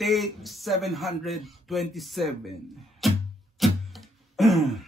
Take 727.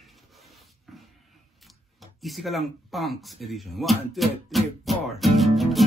Easy ka lang, Punks Edition. 1, 2, 3, 4.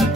I've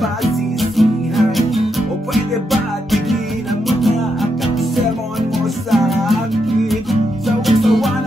seven more sack.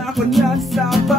I not stop.